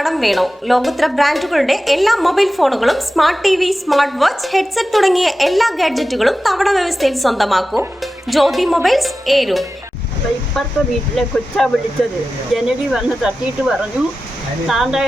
കടം വേണോ? ലോകോത്തര ബ്രാൻഡുകളുടെ എല്ലാ മൊബൈൽ ഫോണുകളും smart T V smart watch headset തുടങ്ങിയ എല്ലാ ഗാഡ്ജറ്റുകളും തവണ വ്യവസ്ഥയിൽ സ്വന്തമാക്കൂ. ജ്യോതി മൊബൈൽസ് ഏരു. ഇപ്പുറത്തെ വീട്ടിലെ കൊച്ചാ വിളിച്ചത്. ജനലി വന്ന് തട്ടിയിട്ട് പറഞ്ഞു താണ്ടെ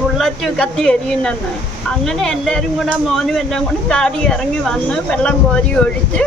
ബുള്ളറ്റ് കത്തി എരിയുന്നെന്ന്. അങ്ങനെ എല്ലാവരും കൂടെ മോനും എല്ലാം കൂടെ ചാടി ഇറങ്ങി വന്ന് വെള്ളം കോരി ഒഴിച്ച്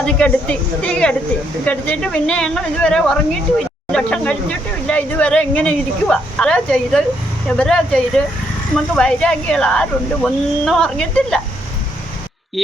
അത് കെടുത്തി തീ കെടുത്തി. കെടുത്തിട്ട് പിന്നെ ഞങ്ങൾ ഇതുവരെ ഉറങ്ങിയിട്ട് ലക്ഷം കഴിച്ചിട്ടും ഇല്ല ഇതുവരെ എങ്ങനെ ഇരിക്കുക ആരാ ചെയ്ത്? എവരാ ചെയ്ത്? നമുക്ക് വൈരാഗ്യകൾ ആരുണ്ട്? ഒന്നും അറിയത്തില്ല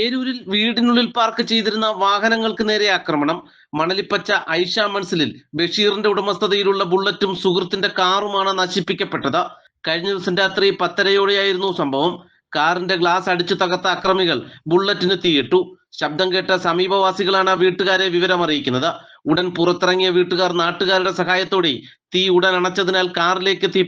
ഏരൂരിൽ വീടിനുള്ളിൽ പാർക്ക് ചെയ്തിരുന്ന വാഹനങ്ങൾക്ക് നേരെ ആക്രമണം. മണലിപ്പച്ച ഐഷ മൺസിലിൽ ബഷീറിന്റെ ഉടമസ്ഥതയിലുള്ള ബുള്ളറ്റും സുഹൃത്തിന്റെ കാറുമാണ് നശിപ്പിക്കപ്പെട്ടത്. കഴിഞ്ഞ ദിവസം രാത്രി പത്തരയോടെയായിരുന്നു സംഭവം. കാറിന്റെ ഗ്ലാസ് അടിച്ചു തകർത്ത അക്രമികൾ ബുള്ളറ്റിന് തീയിട്ടു. ശബ്ദം കേട്ട സമീപവാസികളാണ് വീട്ടുകാരെ വിവരമറിയിക്കുന്നത്. ഉടൻ പുറത്തിറങ്ങിയ വീട്ടുകാർ നാട്ടുകാരുടെ സഹായത്തോടെ തീ ഉടൻ അണച്ചതിനാൽ കാറിലേക്ക് തീ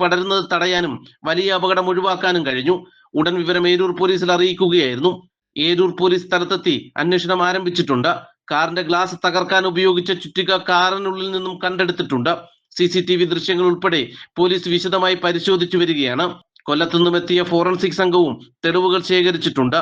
പടരുന്നത് തടയാനും വലിയ അപകടം ഒഴിവാക്കാനും കഴിഞ്ഞു. ഉടൻ വിവരം ഏരൂർ പോലീസിൽ അറിയിക്കുകയായിരുന്നു. ഏരൂർ പോലീസ് സ്ഥലത്തെത്തി അന്വേഷണം ആരംഭിച്ചിട്ടുണ്ട്. കാറിന്റെ ഗ്ലാസ് തകർക്കാൻ ഉപയോഗിച്ച ചുറ്റിക കാറിനുള്ളിൽ നിന്നും കണ്ടെടുത്തിട്ടുണ്ട്. സി സി ടി വി ദൃശ്യങ്ങൾ ഉൾപ്പെടെ പോലീസ് വിശദമായി പരിശോധിച്ചു വരികയാണ്. കൊല്ലത്തു നിന്നും എത്തിയ ഫോറൻസിക് സംഘവും തെളിവുകൾ ശേഖരിച്ചിട്ടുണ്ട്.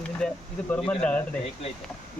ഇതിന്റെ ഇത് പെർമനന്റ് ആണ്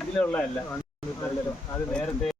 ഇതിലുള്ളതല്ല. അത് നേരത്തെ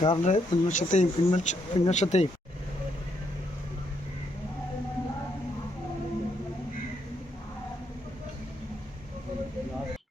കാറിന്റെ മുൻവശത്തെയും പിൻവശ പിൻവശത്തെയും.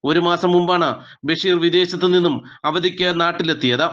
ഒരു മാസം മുമ്പാണ് ബഷീർ വിദേശത്തു നിന്നും അവധിക്ക് നാട്ടിലെത്തിയത്.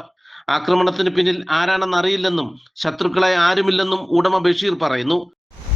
ആക്രമണത്തിന് പിന്നിൽ ആരാണെന്ന് അറിയില്ലെന്നും ശത്രുക്കളെ ആരുമില്ലെന്നും ഉടമ ബഷീർ പറയുന്നു.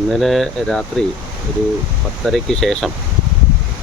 ഇന്നലെ രാത്രി ഒരു പത്തരയ്ക്ക് ശേഷം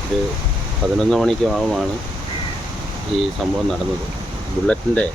ഒരു പതിനൊന്ന് മണിക്കുമാണ് ഈ സംഭവം നടന്നത്. ബുള്ളറ്റിന്റെ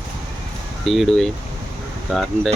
തീയിടുകയും കാറിന്റെ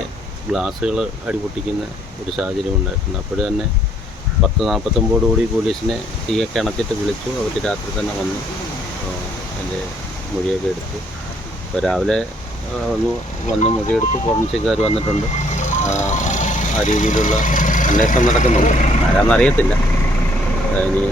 ഗ്ലാസ്സുകൾ അടിപൊട്ടിക്കുന്ന ഒരു സാഹചര്യം ഉണ്ടായിട്ടുണ്ട്. അപ്പോൾ തന്നെ പത്ത് നാൽപ്പത്തൊമ്പതോടുകൂടി പോലീസിനെ തീയൊക്കെ അണച്ചിട്ട് വിളിച്ചു. അവർ രാത്രി തന്നെ വന്നു. എന്റെ മൊഴിയൊക്കെ എടുത്ത്. ഇപ്പോൾ രാവിലെ ഒന്ന് വന്ന് മൊഴിയെടുത്ത് ഫോറൻസിക്കാർ വന്നിട്ടുണ്ട്. ആ, രീതിയിലുള്ള അന്വേഷണം നടക്കുന്നുണ്ട്. ആരാന്നറിയത്തില്ല. ഇനി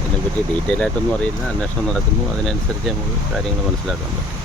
ഇതിനെപ്പറ്റി ഡീറ്റെയിൽ ആയിട്ടൊന്നും അറിയില്ല. അന്വേഷണം നടക്കുന്നു. അതിനനുസരിച്ച് നമുക്ക് കാര്യങ്ങൾ മനസ്സിലാക്കാൻ പറ്റും.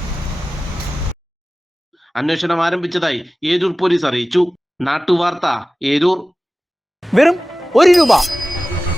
അന്വേഷണം ആരംഭിച്ചതായി ഏരൂർ പോലീസ് അറിയിച്ചു. നാട്ടുവാർത്ത ഏരൂർ. വെറും ഒരു രൂപ.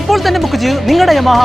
ഇപ്പോൾ തന്നെ ബുക്ക് ചെയ്യൂ നിങ്ങളുടെ യമാഹ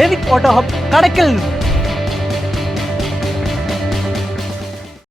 ഡെവിക് ഓട്ടോ ഹബ് കടക്കൽ നിന്നും.